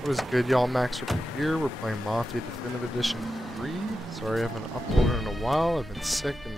What is good, y'all? Max Ripper here. We're playing Mafia Definitive Edition 3. Sorry I haven't uploaded in a while. I've been sick and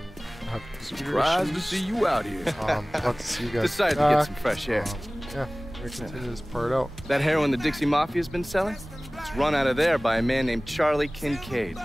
have computer Surprised to see you out here. Um, glad to see you guys Decided to get some fresh air. Um, yeah, we're gonna continue this part out. That heroin the Dixie Mafia's been selling? It's run out of there by a man named Charlie Kincaid.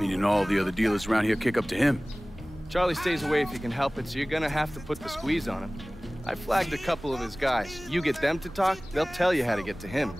Meaning all the other dealers around here kick up to him. Charlie stays away if he can help it, so you're gonna have to put the squeeze on him. I flagged a couple of his guys. You get them to talk, they'll tell you how to get to him.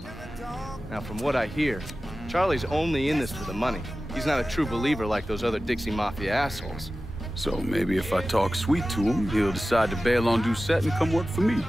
Now, from what I hear, Charlie's only in this for the money. He's not a true believer like those other Dixie Mafia assholes. So maybe if I talk sweet to him, he'll decide to bail on Doucette and come work for me.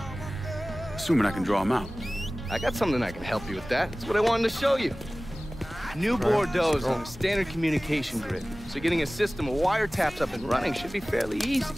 Assuming I can draw him out. I got something I can help you with that. That's what I wanted to show you. New Right, Bordeaux's let's on oh. a standard communication grid, so getting a system of wiretaps up and running should be fairly easy.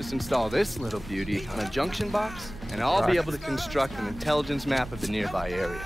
Just install this little beauty on a junction box, and I'll be able to construct an intelligence map of the nearby area.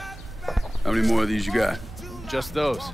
How many more of these you got? Just those.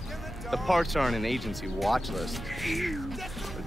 The parts are on an agency watch list. But if you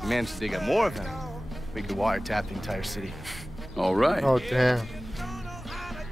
manage to dig up more of them, we could wiretap the entire city. All right. Oh, damn.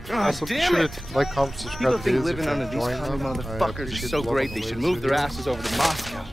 God also, be damn sure it! like, comment, subscribe People think living under these kind of motherfuckers is so great on they should move their asses over to Moscow.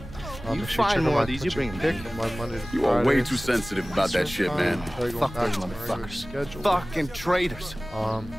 You make sure find more of these, you bring them Kick my Monday You are way too sensitive about that shit, man. Probably going Fuck those to my motherfuckers. schedule. Fucking traitors. Um,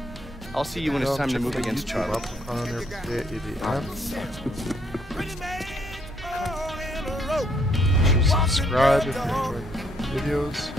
I'll see you when it's um, time to move against Charlie. Apple on there every day at 8 a.m. Make sure to subscribe if you're enjoying the videos.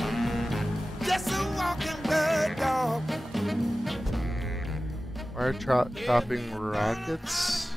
Wire tra trapping rackets.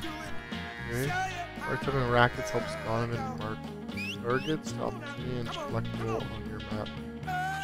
Okay. Trapping rackets helps Donovan mark targets, the opportunity, and collectible on your map.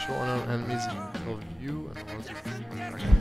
Show unknown enemies in of view and allows you to racket.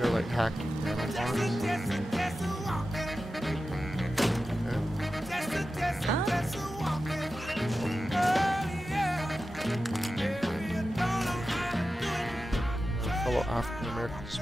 They're like hacking. Okay. African Americans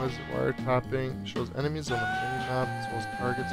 was wiretapping shows enemies on the mini-map as well as targets,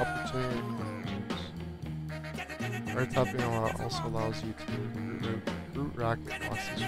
opportunity enemies. Wiretapping also allows you to recruit racket bosses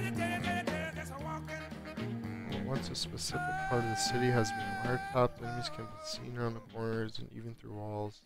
Once a specific part of the city has been wiretapped, enemies can be seen around the corners and even through walls.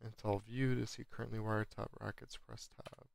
In Intel view to see currently wiretap rackets, press tab.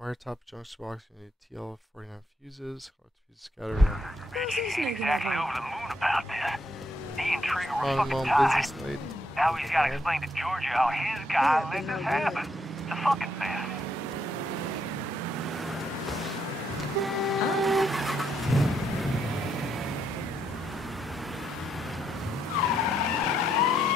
Wiretap junction box, you need TL49 fuses, collect fuses scattered around. exactly over the moon about this. He and Trigger were Fine fucking mom tied. Now he's gotta explain to Georgia how his guy let this happen. It's a fucking mess.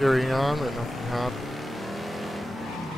Carry on, let nothing happen.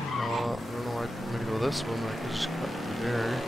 Uh, I don't know why I'm gonna go this one, I can just cut through there.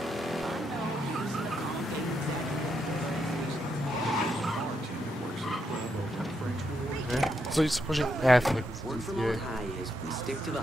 Okay, so he's pushing F like it's GTA. on high is we stick to the.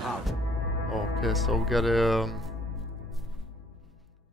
Okay, so we gotta um,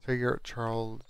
take out Charles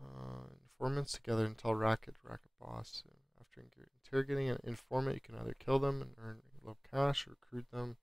uh, informants together and tell Racket, Racket boss. After interrogating an informant, you can either kill them and earn low cash, recruit them,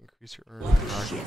increase your earnings. What in the Racket. shit?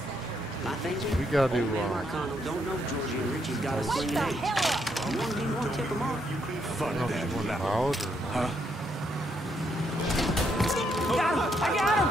My things We gotta do, man um, Marcano don't know Georgie and Richie's got a swing age. You want me to tip them off? I don't know if he's going loud or Got him! I got him!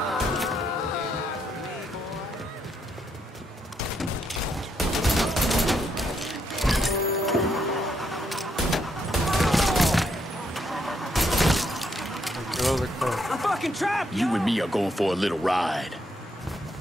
You and me are going for a little ride.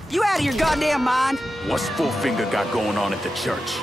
You out of your goddamn mind? What's Fourfinger got going on at the church?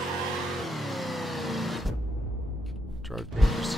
Drive dangerous.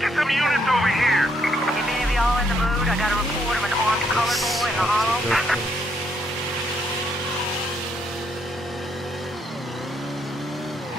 Get some units over here. If any of y'all in the mood, I got a report of an armed colored boy in the hollow.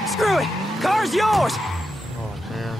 Screw it! Car's yours! Oh man.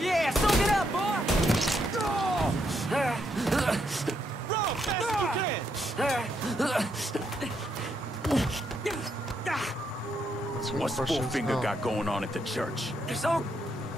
Yeah, soak it up, boy! That's what What's questions Fourfinger now. got going on at the church? There's all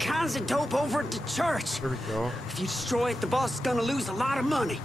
kinds of dope over at the church. Here we go. If you destroy it, the boss is gonna lose a lot of money.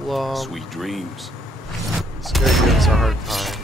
Well, um, Sweet dreams. This guy gives a hard time.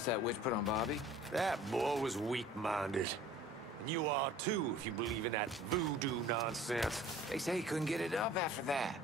Curse that witch put on Bobby? That boy was weak-minded. And you are too, if you believe in that voodoo nonsense. They say he couldn't get it up after that.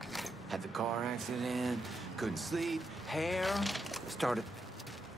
Had the car accident, couldn't sleep, hair, started...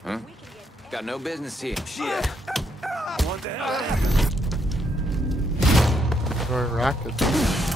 Huh? Got no business here. Shit! What the hell happened? Throwing rackets. Huh.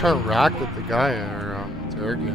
Trying to racket the guy or um, interrogate.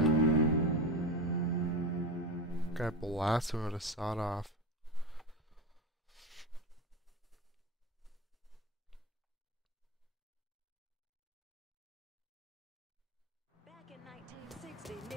Guy blasts him with a sawed off.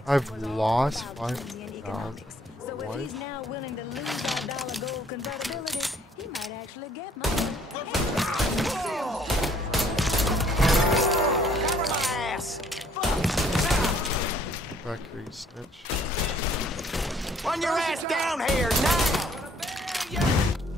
I've lost five thousand. So if he's now willing to lose our dollar gold convertibility, he might actually get. Back here, you snitch. Run your ass down here now!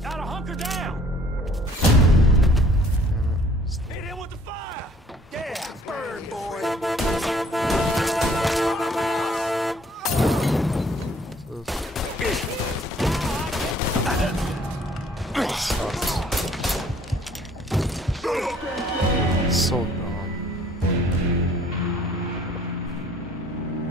Gotta hunker down! Hit him with the fire! Yeah, burn, boy!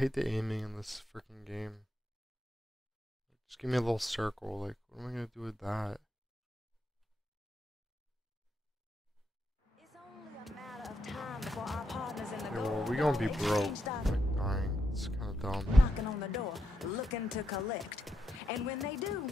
Hate the aiming in this freaking game. Just give me a little circle. Like, what am I gonna do with that? It's only a matter of time before our partners in the Yeah, well, we gonna be broke. Like dying. It's kind of dumb. knocking on the door, looking to collect. And when they do,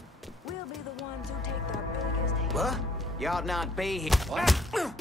we'll be the ones who take the biggest hit. What? You ought not be here.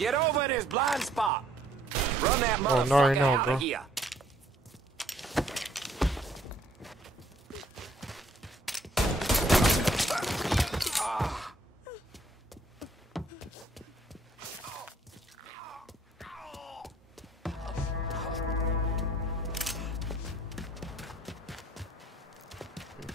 Get over this blind spot. Run that oh, no, no, out bro. of here.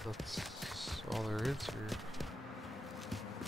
That's all there is here.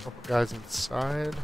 Couple guys inside.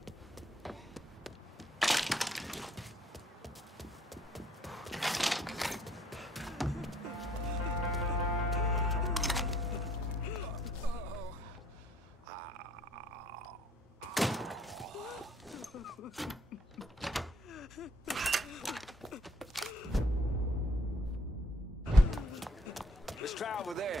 Over there.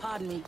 Pardon me.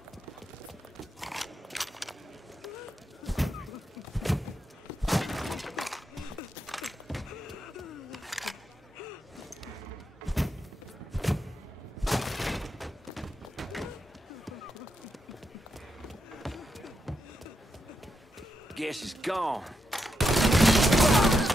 Guess she's gone.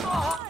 Oh.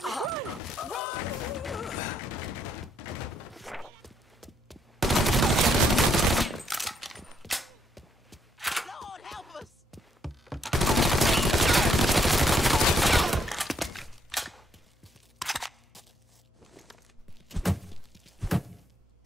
Lord, help us!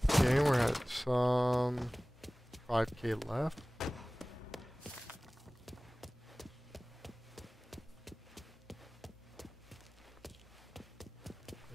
Okay, we're at some 5k left.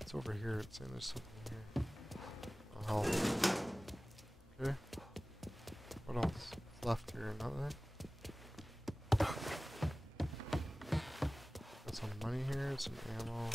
It's over here. It's saying there's something here. Oh. Okay. What else? Left here? Nothing? Got some money here, some ammo.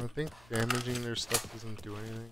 Uh, I think damaging their stuff doesn't do anything.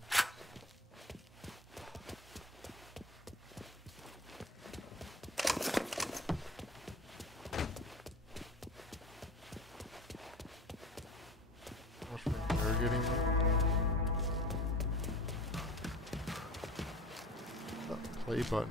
Oh, play button.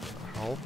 That help?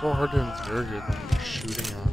So so hard to interrogate when you're shooting at.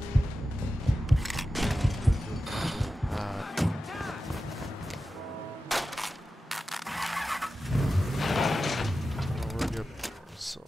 Already up there, so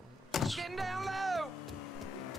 Getting down low.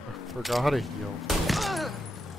I forgot how to heal.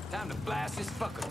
Time to blast this fucker.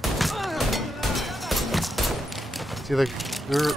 See, like their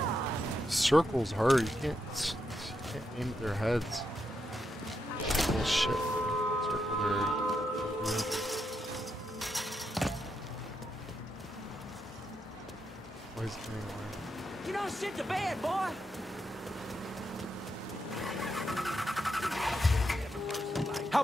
circles hard. You can't, you can't aim at their heads.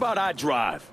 About I drive?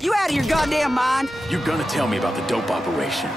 You out of your goddamn mind? You're gonna tell me about the dope operation.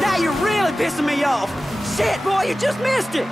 Now you're really pissing me off. Shit, boy, you just missed it.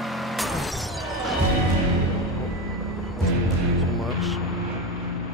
So much.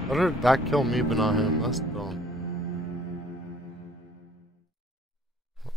How did that kill me but not him? That's dumb.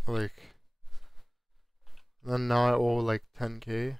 Like. Then now I owe like 10k.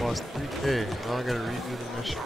Lost 3k. Now I gotta redo the mission.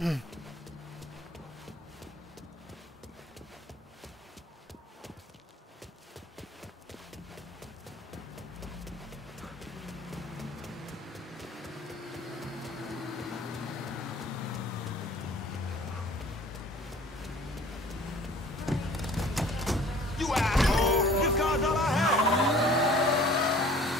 You asshole! This car's all I have!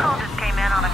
Call just came in on a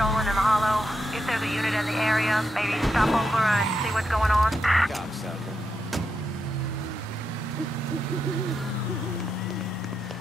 car being stolen in the hollow. If there's a unit in the area, maybe stop over and see what's going on. Cocksucker.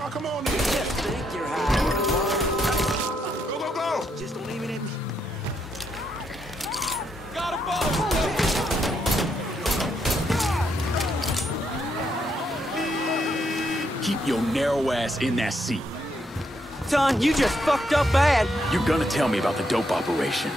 Oh, come on, You just think you're high. Go, go, go! Just don't aim it at me. Got a ball! Keep your narrow ass in that seat. Son, you just fucked up bad. You're gonna tell me about the dope operation.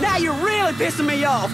Now you're really pissing me off.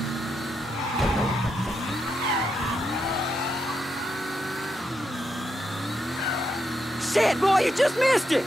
Shit, boy, you just missed it.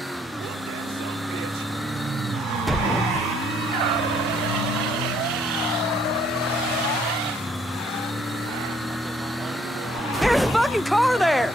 There's a fucking car there.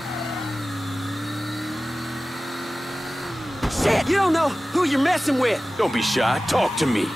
Shit, you don't know who you're messing with. Don't be shy. Talk to me.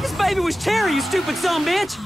This baby was Terry, you stupid son of a bitch!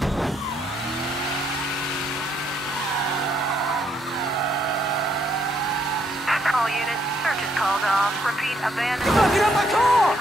All units, search is called off. Repeat, abandoned. Fucking up my car!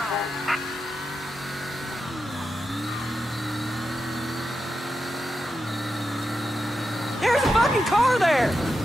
There's a fucking car there!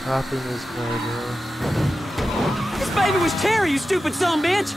What is happening to this guy, bro? This baby was Terry, you stupid son bitch!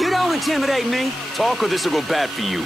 You don't intimidate me! Talk or this will go bad for you.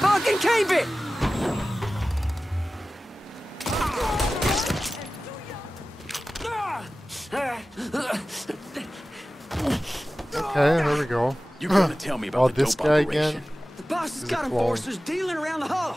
Fucking keep it! Okay, there we go. You're gonna tell me about Oh, the this dope guy operation. again? The boss has got it clone? enforcers dealing around the hall.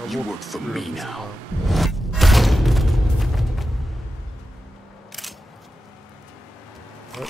Oh, you work for me now. What?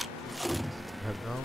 Head down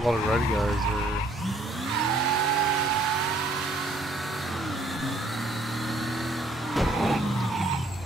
a lot of red guys there.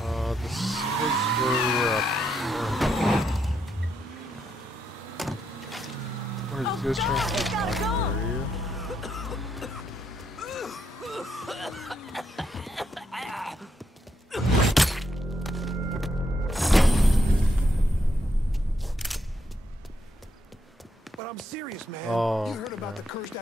Uh, this is where we're up. Where are these guys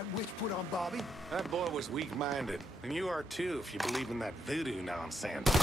that witch put on Bobby? That boy was weak-minded, and you are too if you believe in that voodoo nonsense. That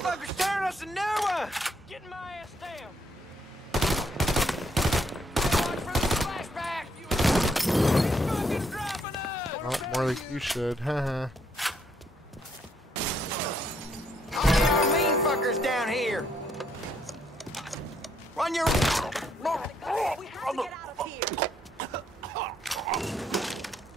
fucker's tearing us a new one! Getting my ass down! Oh, more like you should. Haha. All mean fuckers down here! Run your...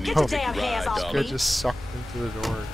Gonna Get your damn hands off This darling. guy just sucked into the door.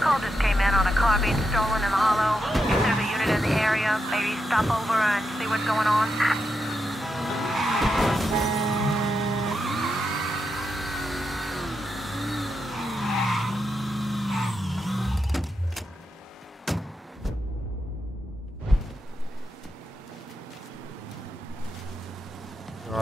Call just came in on a car being stolen in the hollow. If there's a unit in the area, maybe stop over and see what's going on.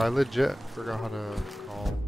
I legit forgot how to call.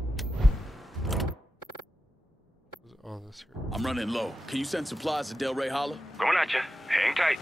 Oh, this here. I'm running low. Can you send supplies to Delray Hollow? Going at you. Hang tight.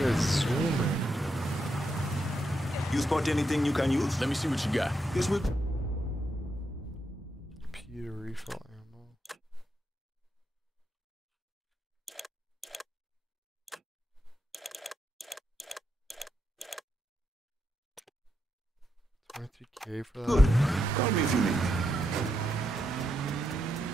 It's zooming. You spot anything you can use? Let me see what you got. This would. P to refill ammo. Twenty-three K for that. Good. Call me if you need me.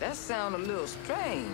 That sound a little strange.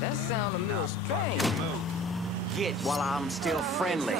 That sound a little strange. Get while I'm still friendly.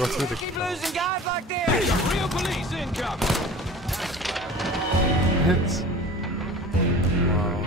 Go through the Keep losing guys like this. Real police incoming. hits. Wow.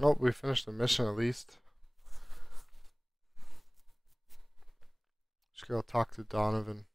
Oh, we finished the mission at least. Just gotta talk to Donovan.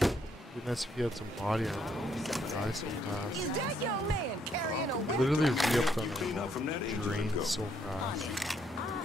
Be nice if he had some body armor. Die so fast. Is that young man carrying a Literally re-upped on him. Drained so fast. Ah!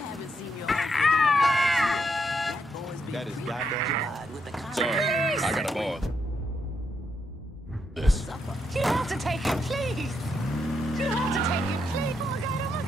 That is goddamn Sorry, I got a ball. This. You have to take it, please. You have to take it, please. Oh my god, oh my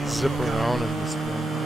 god. Zip around in this thing.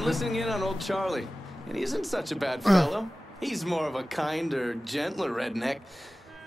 Been listening in on old Charlie, and he isn't such a bad fellow. He's more of a kinder, gentler redneck.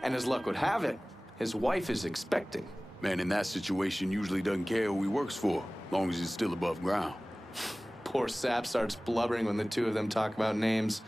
And as luck would have it, his wife is expecting. Man in that situation usually doesn't care who he works for, long as he's still above ground. Poor Sap starts blubbering when the two of them talk about names.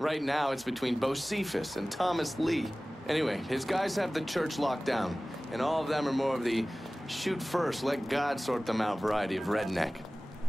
Right now, it's between Bocephus and Thomas Lee. Anyway, his guys have the church locked down, and all of them are more of the shoot first, let God sort them out variety of redneck.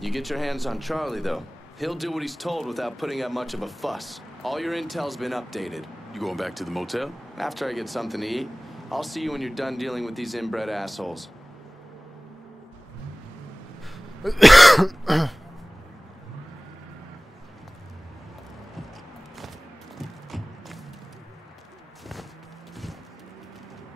You get your hands on Charlie, though. He'll do what he's told without putting up much of a fuss. All your intel's been updated. You going back to the motel? After I get something to eat, I'll see you when you're done dealing with these inbred assholes.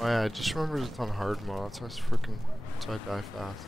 Oh yeah, I just remember it's on hard mode. That's why it's freaking. Why I die fast.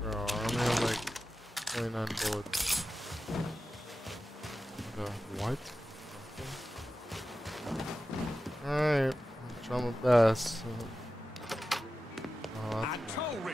Bro, I only like 29 bullets. What? Alright, I'm my best.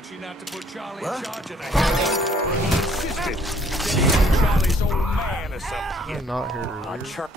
That's I told Richie not to put Charlie in charge of the house, but he insisted. Said he was Charlie's old man or something. I'm not here earlier.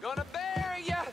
Gonna bury ya!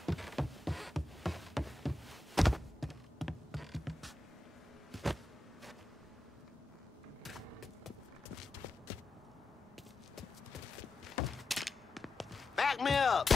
Back me up.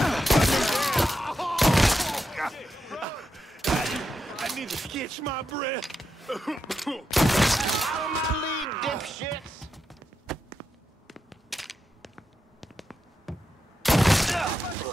I need to catch my breath. Follow my lead, dipshits.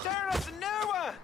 Turn us a new one!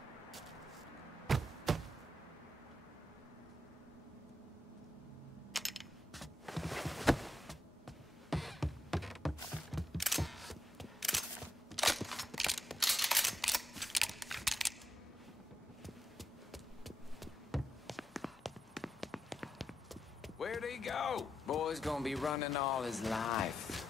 Where'd go? Boy's gonna be running all his life.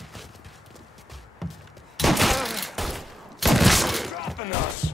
Dropping us.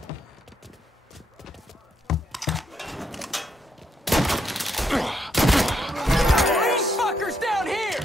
These fuckers down here!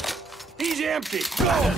He's empty. Go!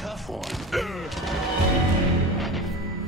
Tough one.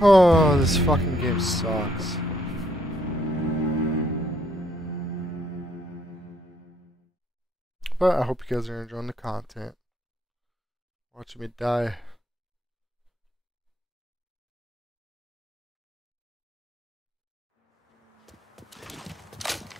Oh, this fucking game sucks. But I hope you guys are enjoying the content. Watching me die.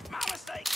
My mistake.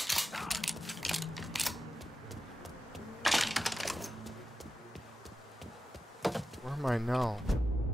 Where am I now?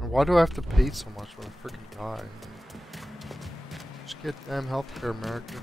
And why do I have to pay so much when I freaking die? Just get damn healthcare, America.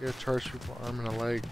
You gotta charge people arm and a leg.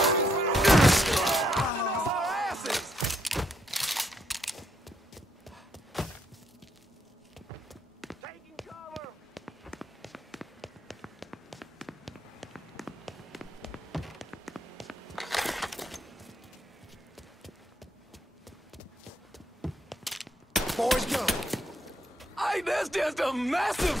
Just a massive.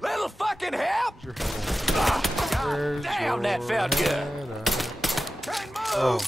Little fucking help. Where's Damn, that felt good. Train move. Oh,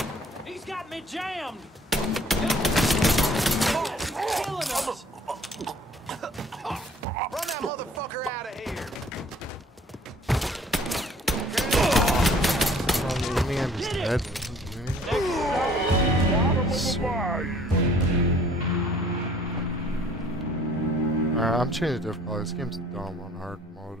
This game's dumb on hard mode.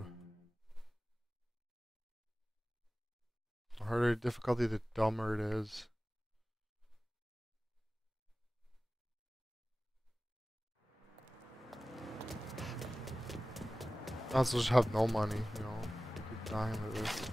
The harder the difficulty, the dumber it is. I also just have no money, you know. Keep dying with this.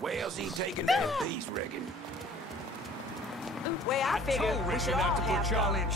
Where's he taking them ah! bees, Regan? Way I figure we should all have Charlie in.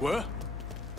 What? I got it. I got it. Got a shallow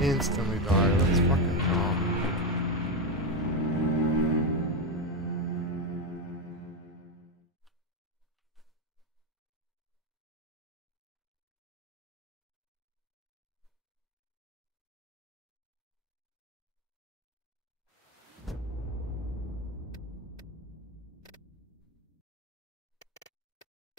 Instantly die. That's fucking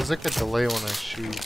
there's like a delay when I shoot.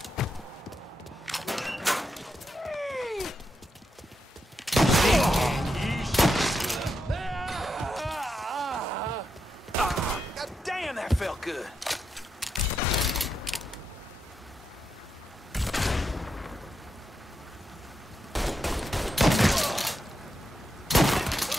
God damn, that felt good.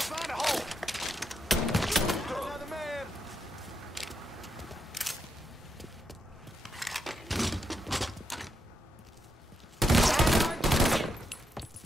Find a hole. Another man.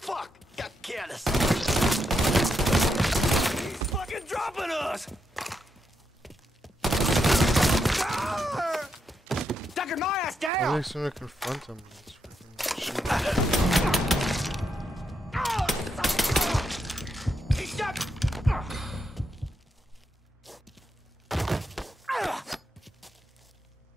Fuck! Got careless. He's fucking dropping us! Ah! Tucker my ass I down! really soon to confront him. Let's freaking shoot.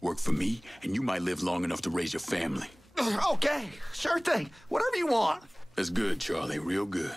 Work for me, and you might live long enough to raise your family. Okay, sure thing. Whatever you want. That's good, Charlie. Real good.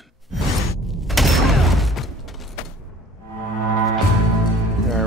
Alright,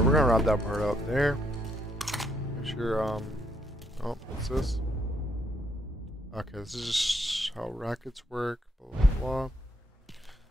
we're gonna wrap that part up there. Make sure, um, oh, what's this? Okay, this is just how rackets work, blah, blah, blah.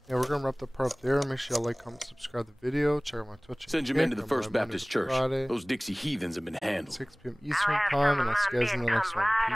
Yeah, we're gonna wrap the part up there. Make sure y'all like, comment, subscribe the video. Check out my Twitch. Send your and men to the First Baptist Church. Friday, Those Dixie heathens have been handled. 6 p.m. Eastern time, and I'll see you guys in the next one. Peace.